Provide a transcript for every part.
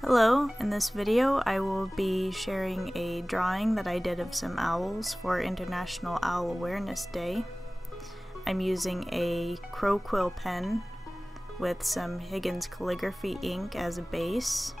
Hello, in this video I will be sharing a drawing that I did of some owls for International Owl Awareness Day. I'm using a crow quill pen with some Higgins calligraphy ink as a base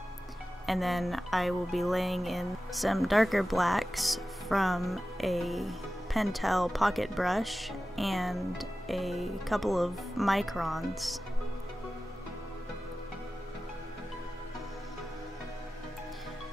and then I will be laying in some darker blacks from a Pentel pocket brush and a couple of microns.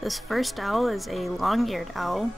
This first owl is a long-eared owl,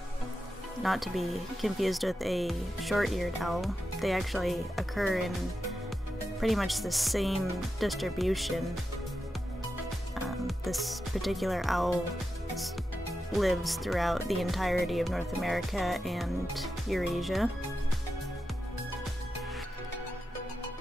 not to be confused with a short-eared owl. They actually occur in pretty much the same distribution. Um, this particular owl lives throughout the entirety of North America and Eurasia.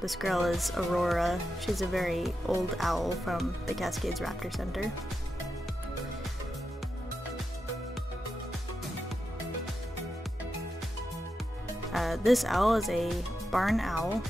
This girl is Aurora. She's a very old owl from the Cascades Raptor Center. Uh, this owl is a barn owl,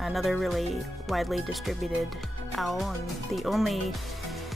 another really widely distributed owl, and the only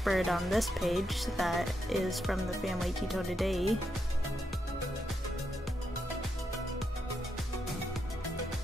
bird on this page that is from the family Tytonidae.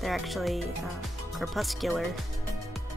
They're actually uh, crepuscular,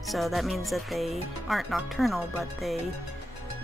so that means that they aren't nocturnal, but they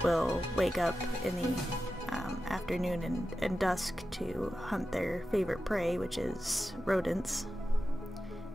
will wake up in the afternoon and, and dusk to hunt their favorite prey, which is rodents.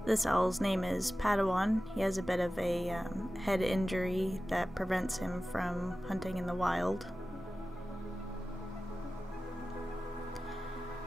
This owl's name is Padawan. He has a bit of a um, head injury that prevents him from hunting in the wild.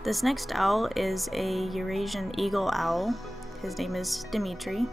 This next owl is a Eurasian eagle owl. His name is Dimitri,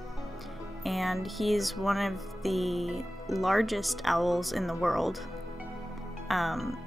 and he's one of the largest owls in the world. Um,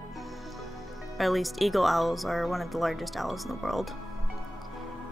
or at least eagle owls are one of the largest owls in the world.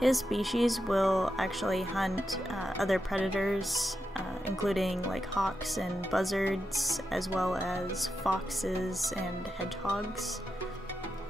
His species will actually hunt uh, other predators, uh, including like hawks and buzzards, as well as foxes and hedgehogs.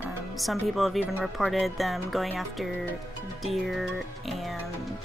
Um, some people have even reported them going after deer and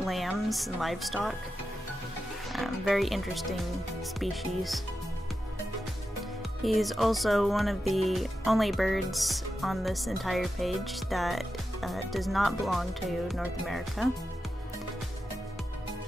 lambs and livestock. Um, very interesting species. He's also one of the only birds on this entire page that uh, does not belong to North America.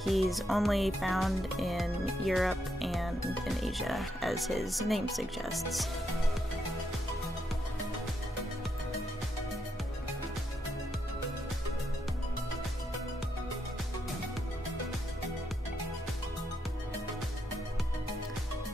He's only found in Europe and in Asia, as his name suggests.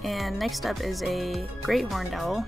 And next up is a great horned owl.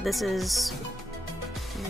This is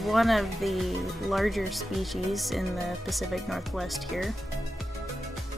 one of the larger species in the Pacific Northwest here.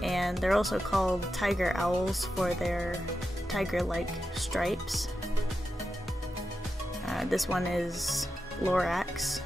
And they're also called tiger owls for their tiger-like stripes. Uh, this one is Lorax.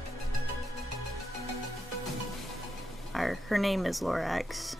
Our, her name is Lorax.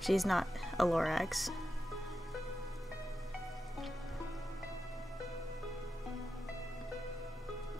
She's not a Lorax.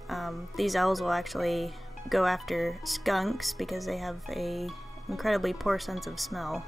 Um, these owls will actually go after skunks because they have a incredibly poor sense of smell.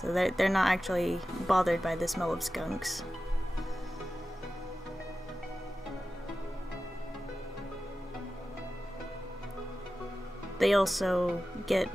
So they're, they're not actually bothered by the smell of skunks. They also get,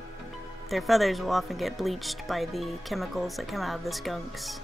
their feathers will often get bleached by the chemicals that come out of the skunk's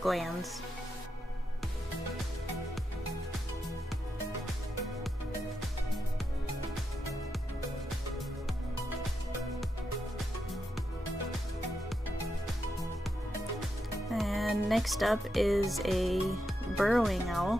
glands. And next up is a burrowing owl.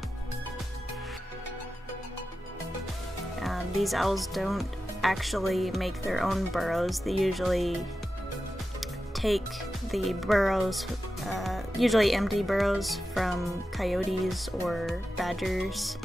Um, these owls don't actually make their own burrows. They usually take the burrows, uh, usually empty burrows from coyotes or badgers,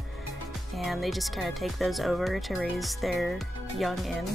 and they just kind of take those over to raise their young in.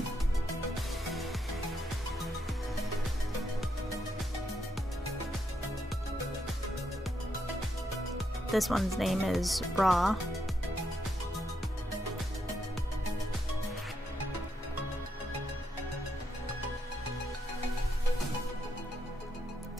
This one's name is Raw.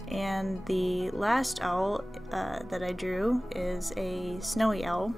And the last owl uh, that I drew is a snowy owl.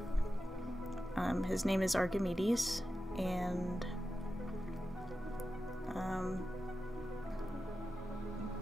Um, his name is Archimedes, and um,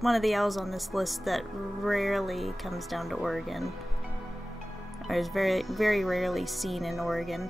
one of the owls on this list that rarely comes down to Oregon, or is very, very rarely seen in Oregon.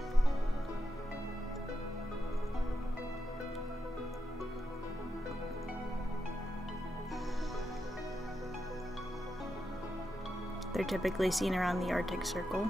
They're typically seen around the Arctic Circle.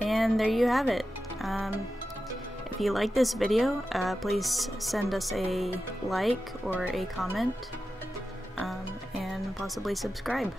And there you have it. Um, if you like this video, uh, please send us a like or a comment um, possibly subscribe.